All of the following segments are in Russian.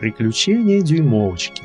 Приключения дюймовочки.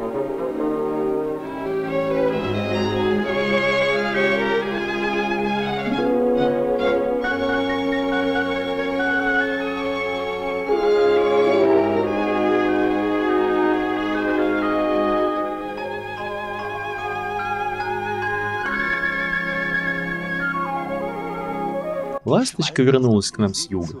Ласточка вернулась к нам с юга.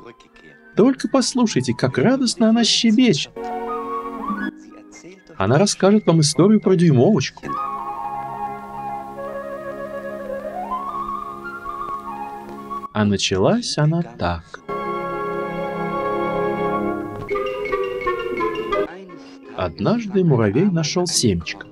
Только послушайте, как радостно она щебечет. Она расскажет вам историю про дюймовочку. А началась она так. Однажды муравей нашел семечко.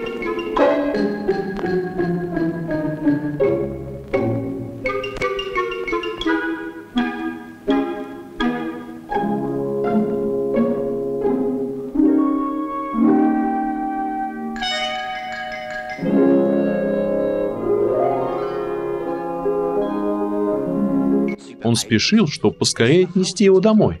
Он спешил, чтобы поскорее отнести его домой.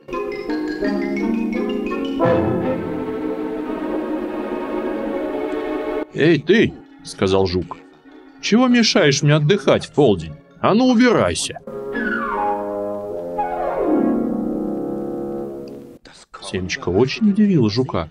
«Эй, ты!» — сказал жук. «Чего мешаешь мне отдыхать в полдень? А ну, убирайся!» Семечко очень удивило жука.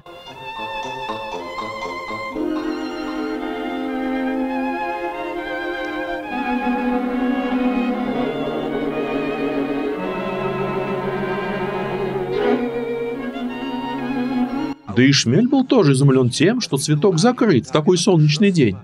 Да и Шмель был тоже изумлен тем, что цветок закрыт в такой солнечный день.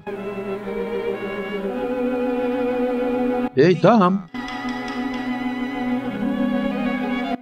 «Эй, там!»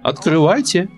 «Открывайте!»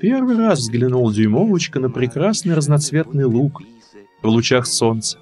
Первый раз взглянул дюймовочка на прекрасный разноцветный лук в лучах солнца.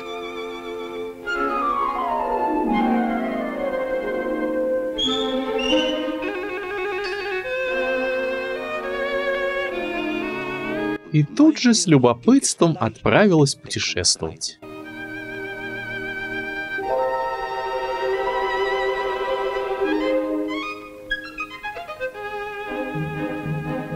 И тут же с любопытством отправилась путешествовать.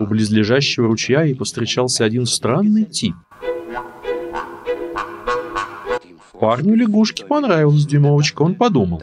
У близлежащего ручья ей повстречался один странный тип. Парню лягушки понравилась дюймовочка, он подумал.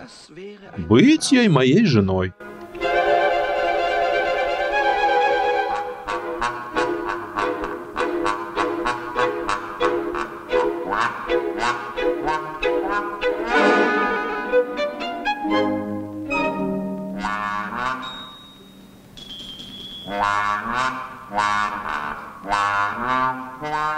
Быть ей моей женой.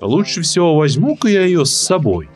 Лучше всего возьму-ка я ее с собой.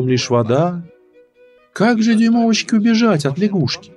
кругом лишь вода. Как же дюймовочке убежать от лягушки?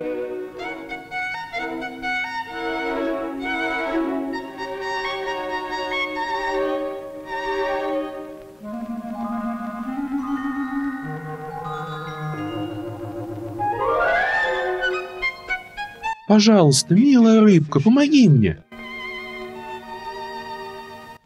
Пожалуйста, милая рыбка, помоги мне.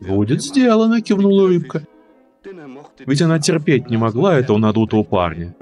Будет сделано, кивнула рыбка. Ведь она терпеть не могла этого надутого парня.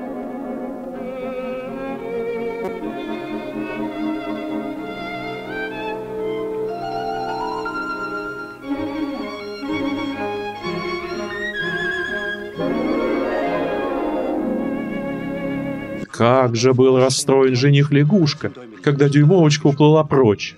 Как же был расстроен жених лягушка, когда дюймовочка уплыла прочь.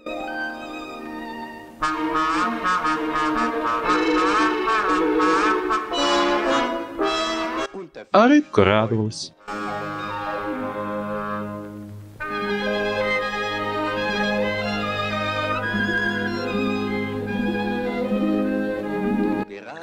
А рыбка радовалась.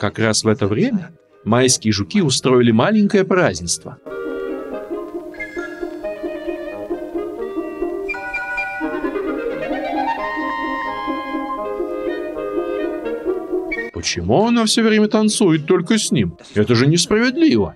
Как раз в это время майские жуки устроили маленькое празднество – Почему она все время танцует только с ним? Это же несправедливо.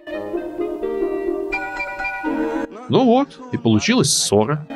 Ну вот, и получилась ссора.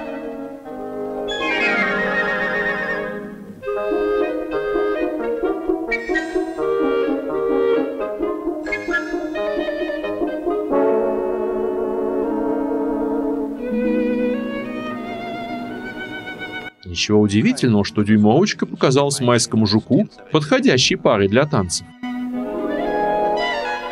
Ничего удивительного, что дюймовочка показалась майскому жуку подходящей парой для танцев.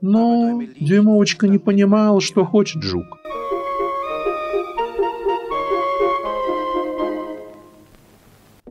Но Дюймовочка не понимала, что хочет жук.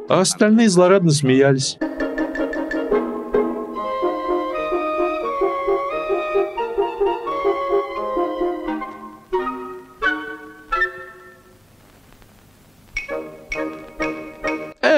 А остальные злорадно смеялись.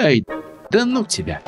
Эй, да ну тебя!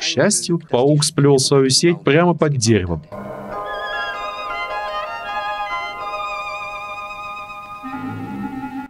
счастью, паук сплел свою сеть прямо под деревом.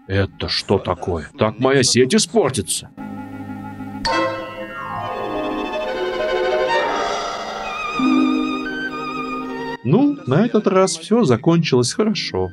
Это что такое? Так моя сеть испортится. Ну, на этот раз все закончилось хорошо.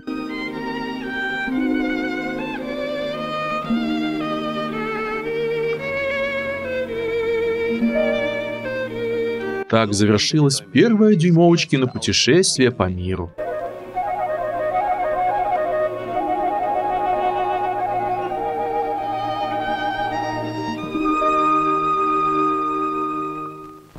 Так завершилось первое дюймовочкино путешествие по миру.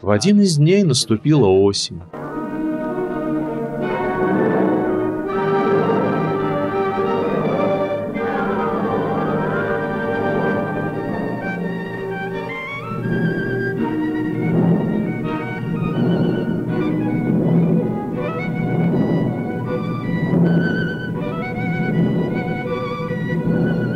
В один из дней наступила осень.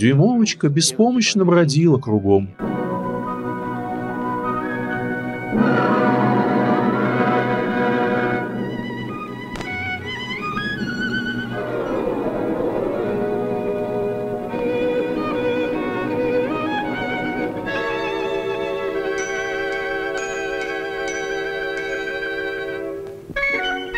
Дюймовочка беспомощно бродила кругом.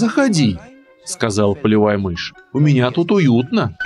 «Заходи», — сказал полевая мышь. «У меня тут уютно».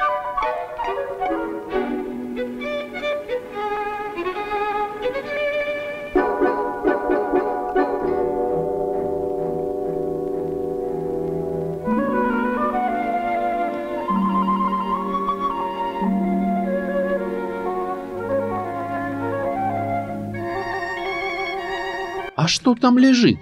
«А что там лежит?»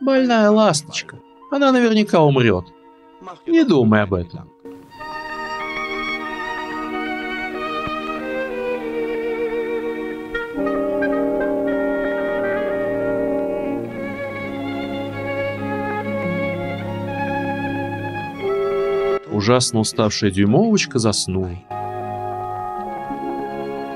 «Больная ласточка», она наверняка умрет. Не думай об этом. Ужасно уставшая дюймовочка заснула.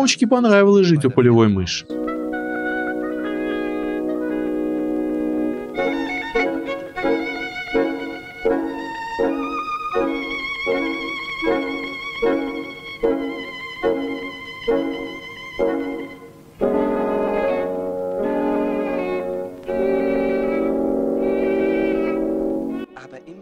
Дюймовочке понравилось жить у полевой мыши.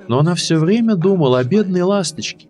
Но она все время думала о бедной ласточке.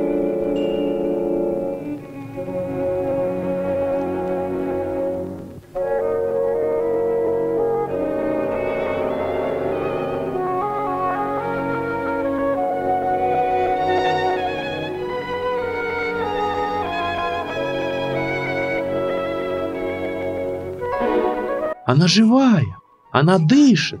Она живая, она дышит.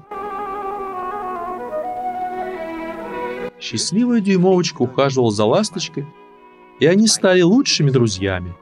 Счастливая дюймовочка ухаживала за ласточкой, и они стали лучшими друзьями.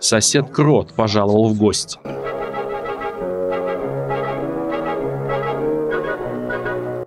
Сосед Крот пожаловал в гости.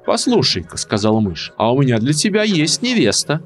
«Послушай-ка», — сказала мышь, — «а у меня для тебя есть невеста».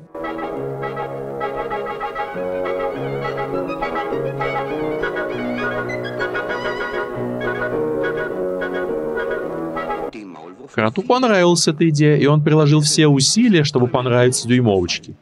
Кроту понравилась эта идея, и он приложил все усилия, чтобы понравиться дюймовочке.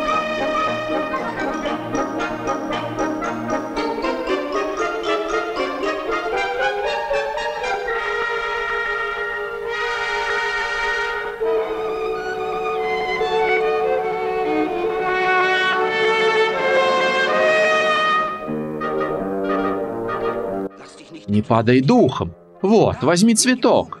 Не падай духом. Вот, возьми цветок.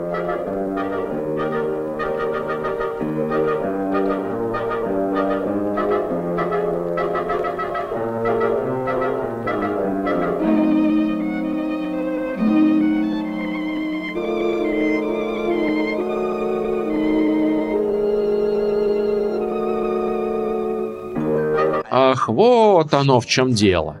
Ах, вот оно в чем дело.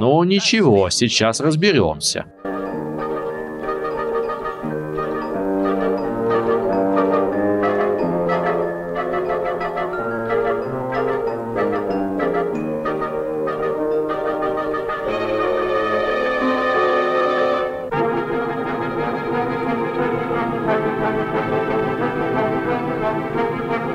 Ну ничего, сейчас разберемся.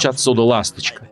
Прочь отсюда, ласточка.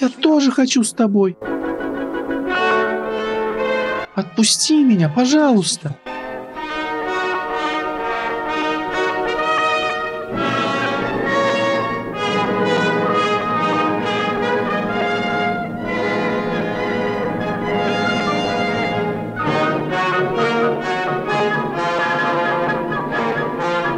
Я тоже хочу с тобой. Отпусти меня, пожалуйста.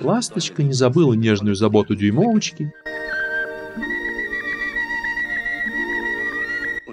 Ласточка не забыла нежную заботу дюймовочки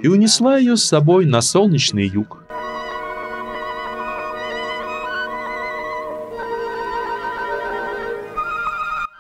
и унесла ее с собой на солнечный юг.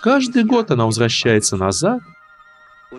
Каждый год она возвращается назад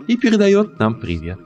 и передает нам привет.